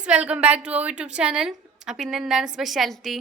Guys welcome back to our YouTube channel അപ്പം ഇന്ന് എന്താണ് സ്പെഷ്യാലിറ്റി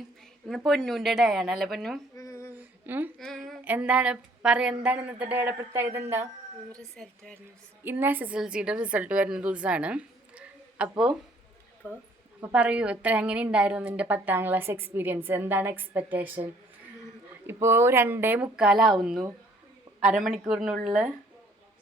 ഇന്ന് പൊന്നൂന്റെ ഡേ ആണ് അല്ലേ പൊന്നു? എന്താണ്? പറയാ എന്താണ് ഇന്നത്തെ ഡേയുടെ പ്രത്യേകത എന്താ? ഇന്ന് എസ് എസ് എൽ സിയുടെ റിസൾട്ട് വരുന്ന ദിവസമാണ് അപ്പോ അപ്പോൾ പറയൂ എത്ര എങ്ങനെ ഉണ്ടായിരുന്നു നിന്റെ പത്താം ക്ലാസ് എക്സ്പീരിയൻസ് എന്താണ് എക്സ്പെക്റ്റേഷൻ ഇപ്പോൾ രണ്ടേ മുക്കാലാവുന്നു അരമണിക്കൂറിനുള്ളിൽ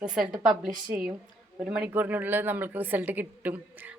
റിസൾട്ട് പബ്ലിഷ് ചെയ്യും. ഒരു മണിക്കൂറിനുള്ളിൽ നമ്മൾക്ക് റിസൾട്ട് കിട്ടും.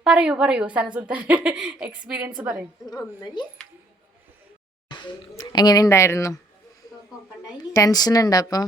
പറയൂ പറയൂ സന സുൽത്താൻ. എക്സ്പീരിയൻസ് പറയൂ. എങ്ങനെ ഉണ്ടായിരുന്നു ടെൻഷൻ ഉണ്ടോ അപ്പോൾ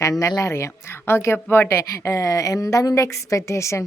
കണ്ണെല്ലാം അറിയാം. ഓക്കെ പോട്ടെ. എന്താ നിന്റെ എക്സ്പെക്റ്റേഷൻ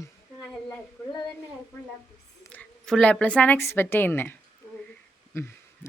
ഫുൾ എ പ്ലസ് ആണ് എക്സ്പെക്റ്റ് ചെയ്യുന്നത്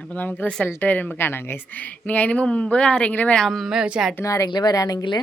അപ്പോൾ നമുക്ക് റിസൾട്ട് വരുമ്പോൾ കാണാം ഗൈസ് ഇനി അതിന് മുമ്പ് ആരെങ്കിലും അമ്മയോ ചേട്ടനോ ആരെങ്കിലും വരാണെങ്കിൽ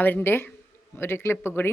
അവരിന്റെ ഒരു ക്ലിപ്പ് കൂടി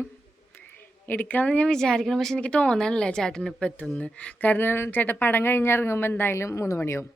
എടുക്കാമെന്ന് ഞാൻ വിചാരിക്കണം പക്ഷെ എനിക്ക് തോന്നണില്ല ചേട്ടനിപ്പോൾ എത്തുന്നു. കാരണം ചേട്ടൻ പടം കഴിഞ്ഞിറങ്ങുമ്പോൾ എന്തായാലും മൂന്ന് മണിയാവും.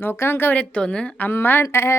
നോക്കാം നമുക്ക് അവരെത്തുമെന്ന് അമ്മ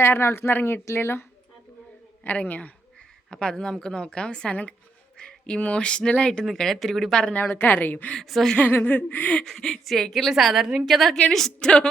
എറണാകുളത്ത് നിന്ന് ഇറങ്ങിയിട്ടില്ലല്ലോ? ഇറങ്ങിയോ? അപ്പോൾ അത് നമുക്ക് നോക്കാം. സനം ഇമോഷണലായിട്ട് നിൽക്കണം ഇത്തിരി കൂടി പറഞ്ഞാൽ അവൾക്ക് അറിയും സോ ഞാനത് ചേക്കില്ല സാധാരണ എനിക്കതൊക്കെയാണ് ഇഷ്ടം.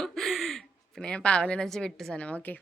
പിന്നെ ഞാൻ പാവലെന്ന് വെച്ചാൽ വിട്ടു സാധനം ഓക്കെ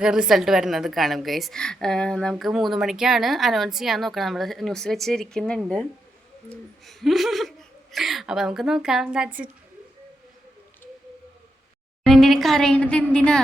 റിസൾട്ട് വരുന്നത് കാണും ഗൈസ് നമുക്ക് മൂന്ന് മണിക്കാണ് അനൗൺസ് ചെയ്യാൻ നോക്കണം. നമ്മൾ ന്യൂസ് വെച്ചിരിക്കുന്നുണ്ട്. അപ്പോൾ നമുക്ക് നോക്കാം. ദാറ്റ്സ് എന്തിനാ കരയണത് എന്തിനാ?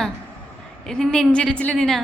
നിന്നെ എഞ്ചരിച്ചില്ല എന്തിനാ?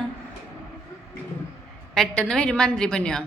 പെട്ടെന്ന് വരും മന്ത്രി പൊന്നോ.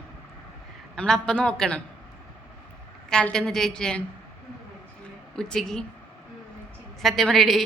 നമ്മളപ്പം നോക്കണം. കാലത്ത് എന്നിട്ട് കഴിച്ചേ? ഉച്ചയ്ക്ക്? സത്യം പറയടേ.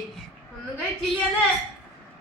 ഒന്നും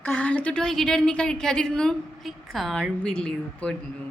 കാലത്തൊട്ട് വൈകിട്ട് വരെ നീ കഴിക്കാതിരുന്നു? ഐ കാഴ്വില്ലേ പൊന്നു.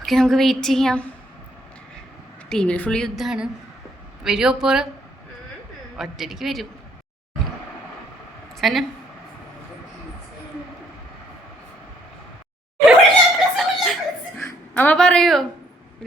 ഓക്കെ നമുക്ക് വെയിറ്റ് ചെയ്യാം. ടി വിയിൽ ഫുൾ യുദ്ധമാണ്. വരുമോ ഇപ്പോൾ ഒറ്റയ്ക്ക് വരും. സന്ന അമ്മ പറയൂ.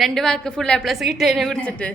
രണ്ട് വാക്ക് ഫുൾ എ പ്ലസ് കിട്ടിയതിനെ കുറിച്ചിട്ട്.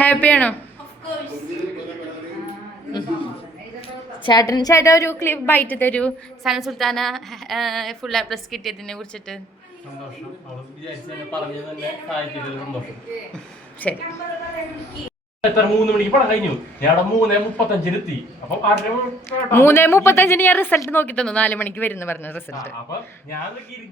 ഹാപ്പിയാണോ ചേട്ടൻ ചേട്ടൻ ഒരു ക്ലിപ്പ് ബൈറ്റ് തരൂ. Sana Sultana full A plus കിട്ടിയതിനെ കുറിച്ചിട്ട്. സന്തോഷം. എത്ര? മൂന്ന് മണിക്ക് പടം കഴിഞ്ഞു. ഞാൻ അവിടെ മൂന്നേ മുപ്പത്തഞ്ചിന് എത്തി. അപ്പൊ അര മൂന്നേ മുപ്പത്തഞ്ചിന് ഞാൻ റിസൾട്ട് നോക്കി തന്നു. നാല് മണിക്ക് വരുന്ന പറഞ്ഞ റിസൾട്ട്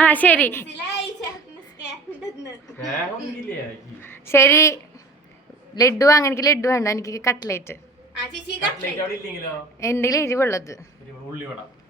ആ ശരി. ശരി. ലഡു അങ്ങനെ എനിക്ക് ലഡു വേണ്ട. എനിക്ക് കട്ട്ലേറ്റ്. ആ ചേച്ചി കട്ട്ലേറ്റ് അവിടെ ഇല്ലെങ്കിലോ? എന്റെ എരിവുള്ളത്.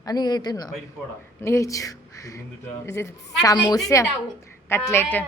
അത് നീ കഴിക്കുന്നു നീ കഴിച്ചു. സമൂസ കട്ട്ലേറ്റ്.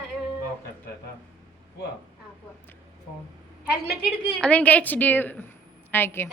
അതെനിക്ക് എച്ച് ഡി അയക്കും.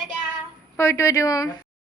പോയിട്ട് വരുമോ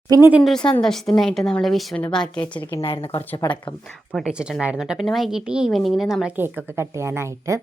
പിന്നെ ഇതിന്റെ ഒരു സന്തോഷത്തിനായിട്ട് നമ്മൾ വിഷുവിന് ബാക്കി വെച്ചിരിക്കുന്നുണ്ടായിരുന്ന കുറച്ച് പടക്കം പൊട്ടിച്ചിട്ടുണ്ടായിരുന്നു കേട്ടോ. പിന്നെ വൈകിട്ട് ഈവനിങ്ങിന് നമ്മൾ കേക്കൊക്കെ കട്ട് ചെയ്യാനായിട്ട്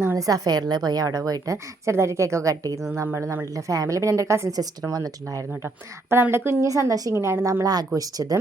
നമ്മൾ സഫയറിൽ പോയി അവിടെ പോയിട്ട് ചെറുതായിട്ട് കേക്കൊക്കെ കട്ട് ചെയ്തു. നമ്മൾ നമ്മളുടെ ഫാമിലി പിന്നെ എന്റെ കസിൻ സിസ്റ്ററും വന്നിട്ടുണ്ടായിരുന്നു കേട്ടോ. അപ്പോൾ നമ്മുടെ കുഞ്ഞ് സന്തോഷം ഇങ്ങനെയാണ് നമ്മൾ ആഘോഷിച്ചത്.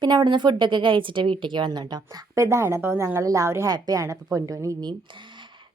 പിന്നെ അവിടെ നിന്ന് ഫുഡൊക്കെ കഴിച്ചിട്ട് വീട്ടിലേക്ക് വന്നു കേട്ടോ. അപ്പോൾ ഇതാണ്. അപ്പോൾ ഞങ്ങളെല്ലാവരും ഹാപ്പിയാണ് അപ്പോൾ പൊന്നുവിന് ഇനിയും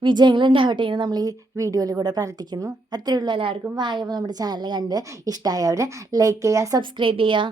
വിജയങ്ങളുണ്ടാവട്ടെ എന്ന് നമ്മൾ ഈ വീഡിയോയിൽ കൂടെ പ്രാർത്ഥിക്കുന്നു. അത്രയേ ഉള്ളൂ എല്ലാവർക്കും. വായ നമ്മുടെ ചാനൽ കണ്ട് ഇഷ്ടമായവർ ലൈക്ക് ചെയ്യുക സബ്സ്ക്രൈബ് ചെയ്യുക.